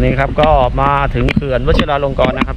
อนนี้ครับก็มาถึงเขื่อนวชิราลงกรณ์นะครับ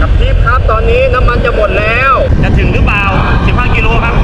กับทิพย์ครับตอนนี้น้ำมันจะหมดแล้ว จะถึงหรือเปล่า 15 กิโลครับ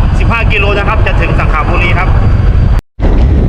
15 กิโลนะครับ จะถึงสังขาบุรีครับ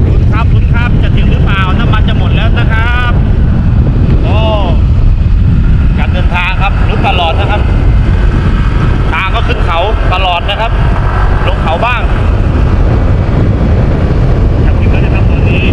ลุ้นครับลุ้นครับ จะถึงหรือเปล่า น้ำมันจะหมดแล้วนะครับ โอ้การเดินทางครับลุ้นตลอดนะครับ ทางก็ขึ้นเขาตลอดนะครับ ลงเขาบ้างครับเกิดนะครับตอนนี้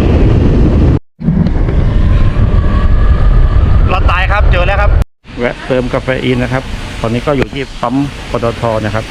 รถตายครับเจอแล้วครับ แวะเติมกาแฟอีนนะครับ ตอนนี้ก็อยู่ที่ปั๊มปตทนะครับ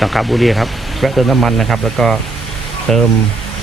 สังขบุรีครับ แวะเติมน้ำมันนะครับ แล้วก็เติม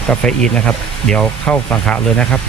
กาแฟอีนนะครับ เดี๋ยวเข้าสังขะเลยนะครับ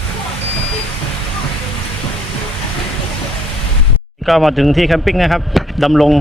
ก็มาถึงที่แคมปิ้งนะครับดำรง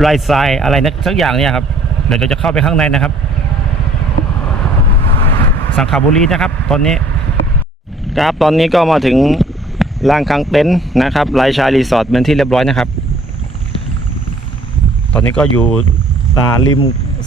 ไรทรายอะไรนะสักอย่างเนี่ยครับเดี๋ยวเราจะเข้าไปข้างในนะครับ สังขบุรีนะครับ ตอนนี้ครับตอนนี้ก็มาถึงลานกลางเต็นท์นะครับไลชายรีสอร์ทเป็นที่เรียบร้อยนะครับ ตอนนี้ก็อยู่ อ่าริม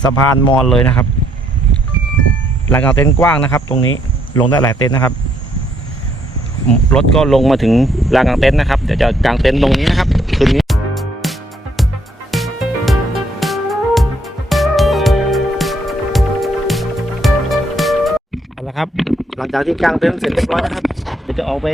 สะพานมอญเลยนะครับลานกลางเต็นท์กว้างนะครับ ตรงนี้ลงได้หลายเต็นท์นะครับ รถก็ลงมาถึงลานกลางเต็นท์นะครับเดี๋ยวจะกางเต็นท์ตรงนี้นะครับคืนนี้เอาละครับ หลังจากที่กางเต็นท์เสร็จเรียบร้อยนะครับเดี๋ยวจะออกไป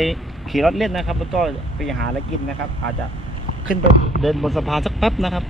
ขี่รถเล่นนะครับ แล้วก็ไปหาอะไรกินนะครับ อาจจะขึ้นไปเดินบนสะพานสักแป๊บนะครับ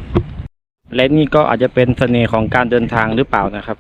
และนี่ก็อาจจะเป็นเสน่ห์ของการเดินทางหรือเปล่านะครับ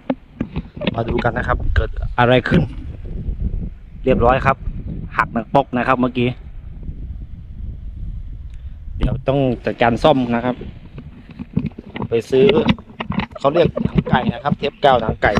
มาดูกันนะครับ เกิดอะไรขึ้น เรียบร้อยครับ หักหนังปกนะครับ เมื่อกี้ เดี๋ยวต้องจัดการซ่อมนะครับ ไปซื้อเขาเรียกหนังไก่นะครับ เทปกาวหนังไก่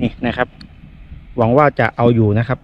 นี่นะครับ หวังว่าจะเอาอยู่นะครับ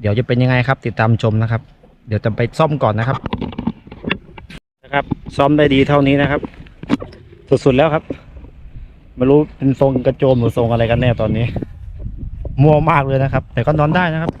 เดี๋ยวจะเป็นยังไงครับ ติดตามชมนะครับ เดี๋ยวจะไปซ่อมก่อนนะครับนะครับ ซ่อมได้ดีเท่านี้นะครับ สุดๆแล้วครับ ไม่รู้เป็นทรงกระโจมหรือทรงอะไรกันแน่ตอนนี้ มัวมากเลยนะครับ แต่ก็นอนได้นะครับ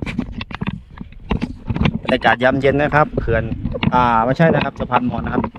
บรรยากาศยามเย็นนะครับเขื่อนอ่าไม่ใช่นะครับสะพานมอญนะครับบร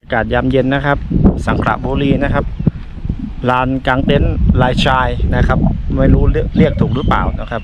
รยากาศยามเย็นนะครับ สังขละบุรีนะครับลานกลางเต็นท์ลายชายนะครับ ไม่รู้เรียกถูกหรือเปล่านะครับ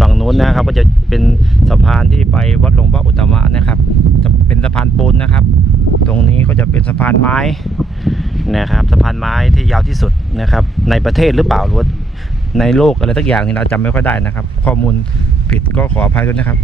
ฝั่งนู้นนะครับ ก็จะเป็นสะพานที่ไปวัดหลวงพ่ออุตมะนะครับ จะเป็นสะพานปูนนะครับ ตรงนี้ก็จะเป็นสะพานไม้นะครับสะพานไม้ที่ยาวที่สุดนะครับ ในประเทศหรือเปล่าหรือว่าในโลกอะไรสักอย่างนี่เราจำไม่ค่อยได้นะครับ ข้อมูลผิดก็ขออภัยด้วยนะครับ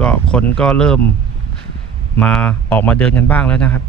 ก็คนก็เริ่มมาออกมาเดินกันบ้างแล้วนะครับ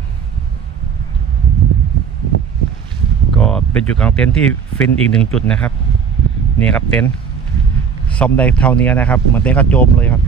ก็เป็นจุดกลางเต็นท์ที่ฟินอีกหนึ่งจุดนะครับ นี่ครับเต็นท์ ซ่อมได้เท่านี้นะครับ เหมือนเต็นกระโจมเลยครับ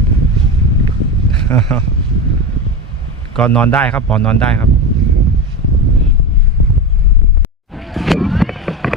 ก็นอนได้ครับพอนนอนได้ครับ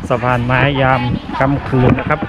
สะพานไม้ยามค่ำคืนนะครับ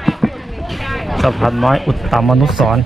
สะพานไม้อุตตมนุสรณ์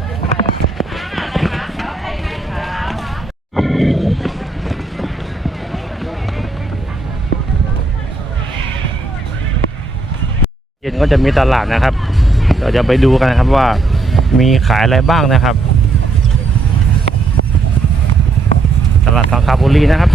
เย็นก็จะมีตลาดนะครับ เราจะไปดูกันนะครับว่ามีขายอะไรบ้างนะครับ ตลาดสังขบุรีนะครับ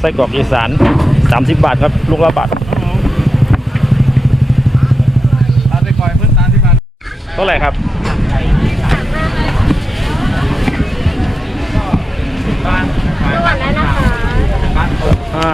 ไส้กรอกอีสาน 30 บาทครับลูกละบาทตาไปก่อยเพื่อนตาที่พันเท่าไหร่ครับบ้านขายบ้านบ้านตกอ่า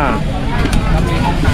แล้วมีห้องน้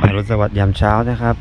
ไป รถสวัสดิ์ยามเช้านะครับ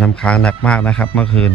น้ำค้างหนักมากนะครับ เมื่อคืน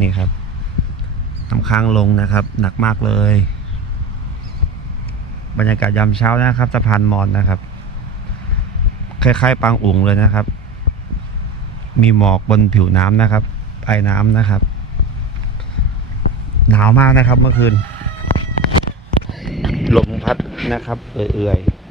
นี่ครับน้ำค้างลงนะครับ หนักมากเลย บรรยากาศยามเช้านะครับสะพานมอนนะครับคล้ายๆปางอุ๋งเลยนะครับ มีหมอกบนผิวน้ำนะครับไอ้น้ำนะครับ หนาวมากนะครับเมื่อคืนลมพัดนะครับ เอื่อยๆ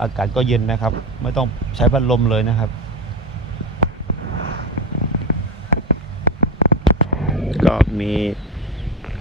อากาศก็เย็นนะครับ ไม่ต้องใช้พัดลมเลยนะครับ ก็มี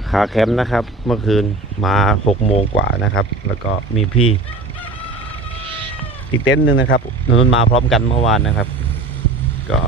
ขาแคมป์นะครับ เมื่อคืนมาหกโมงกว่านะครับ แล้วก็มีพี่อีกเต็นท์หนึ่งนะครับนนท์มาพร้อมกันเมื่อวานนะครับ ก็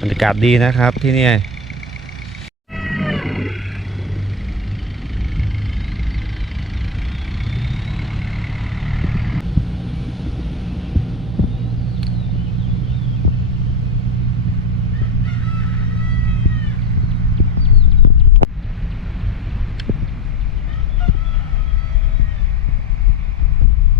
บรรยากาศดีนะครับที่นี่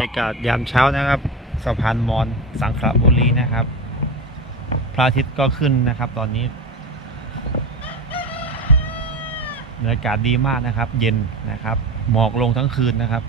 รรยากาศยามเช้านะครับสะพานมอนสังขละบุรีนะครับ พระอาทิตย์ก็ขึ้นนะครับ ตอนนี้บรรยากาศดีมากนะครับ เย็นนะครับ หมอกลงทั้งคืนนะครับ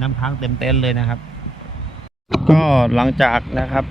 น้ำค้างเต็มเต็นเลยนะครับ ก็หลังจากนะครับ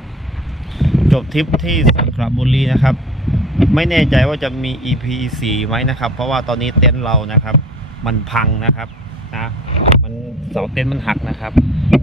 จบทริปที่สังขละบุรีนะครับ ไม่แน่ใจว่าจะมี EP 4ไหมนะครับ เพราะว่าตอนนี้เต็นท์เรานะครับ มันพังนะครับนะมันเสาเต็นท์มันหักนะครับ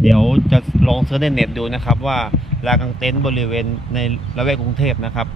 เดี๋ยวจะลองเซิร์ชในเน็ตดูนะครับ ว่าลานกางเต็นท์บริเวณในละแวกกรุงเทพนะครับ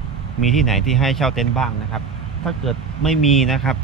มีที่ไหนที่ให้เช่าเต็นท์บ้างนะครับ ถ้าเกิดไม่มีนะครับ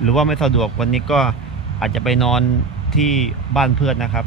หรือว่าไม่สะดวกวันนี้ก็อาจจะไปนอนที่บ้านเพื่อนนะครับ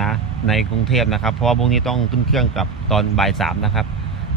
นะในกรุงเทพนะครับ เพราะว่าพรุ่งนี้ต้องขึ้นเครื่องกลับตอนบ่ายสามนะครับ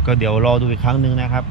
ก็เดี๋ยวรอดูอีกครั้งหนึ่งนะครับ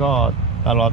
ก็ตลอด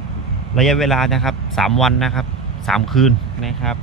ระยะเวลานะครับสามวันนะครับสามคืนนะครับ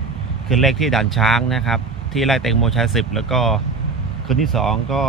คืนแรกที่ด่านช้างนะครับ ที่ไร่แตงโมชายสิบแล้วก็คืนที่สองก็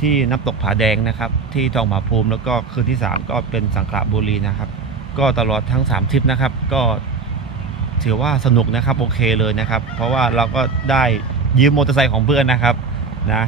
ที่น้ำตกผาแดงนะครับ ที่ทองผาภูมิแล้วก็คืนที่สามก็เป็นสังขละบุรีนะครับ ก็ตลอดทั้งสามทริปนะครับ ก็ถือว่าสนุกนะครับโอเคเลยนะครับ เพราะว่าเราก็ได้ยืมมอเตอร์ไซค์ของเพื่อนนะครับนะ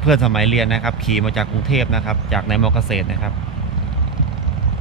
เพื่อนสมัยเรียนนะครับ ขี่มาจากกรุงเทพนะครับ จากในมอเกษตรนะครับ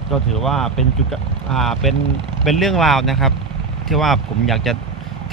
ก็ถือว่าเป็นจุดอ่าเป็นเป็นเรื่องราวนะครับ ที่ว่าผมอยากจะ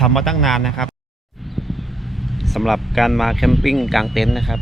ทำมาตั้งนานนะครับ สำหรับการมาแคมปิ้งกลางเต็นท์นะครับ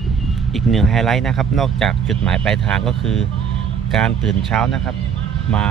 อีกหนึ่งไฮไลท์นะครับ นอกจากจุดหมายปลายทางก็คือ การตื่นเช้านะครับ มา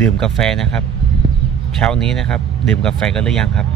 ดื่มกาแฟนะครับ เช้านี้นะครับ ดื่มกาแฟกันหรือยังครับ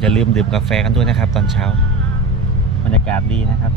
อย่าลืมดื่มกาแฟกันด้วยนะครับ ตอนเช้าบรรยากาศดีนะครับ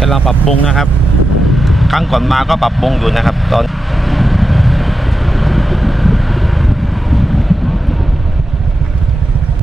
กำลังปรับปรุงนะครับ ครั้งก่อนมาก็ปรับปรุงอยู่นะครับ ตอน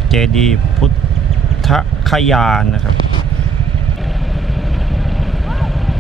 เจดีพุทธคยานนะครับ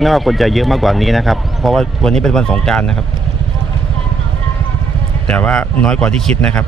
น่าว่าคนจะเยอะมากกว่านี้นะครับ เพราะว่าวันนี้เป็นวันสงการนะครับ แต่ว่าน้อยกว่าที่คิดนะครับ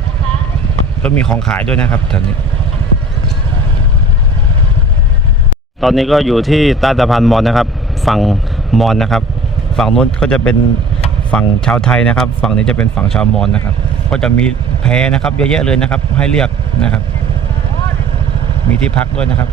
ก็มีของขายด้วยนะครับแถวนี้ ตอนนี้ก็อยู่ที่ใต้สะพานมอนนะครับ ฝั่งมอนนะครับ ฝั่งนู้นก็จะเป็นฝั่งชาวไทยนะครับ ฝั่งนี้จะเป็นฝั่งชาวมอนนะครับ ก็จะมีแพนะครับเยอะแยะเลยนะครับ ให้เลือกนะครับ มีที่พักด้วยนะครับ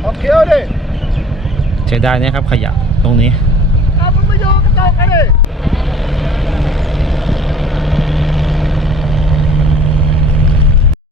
เอาเขียวดิเสียดายนะครับ ขยะตรงนี้เอามึงมาโยนกระจกกันดิ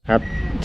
ครับ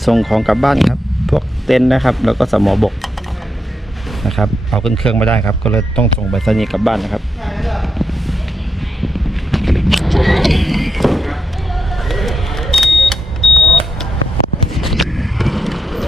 ส่งของกลับบ้านครับ พวกเต็นท์นะครับ แล้วก็สมอบก นะครับ เอาขึ้นเครื่องไม่ได้ครับ ก็เลยต้องส่งไปรษณีย์กลับบ้านนะครับ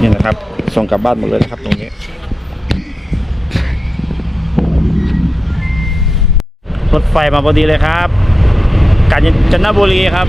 นี่นะครับ ส่งกลับบ้านหมดเลยนะครับ ตรงนี้ รถไฟมาพอดีเลยครับ กาญจนบุรีครับ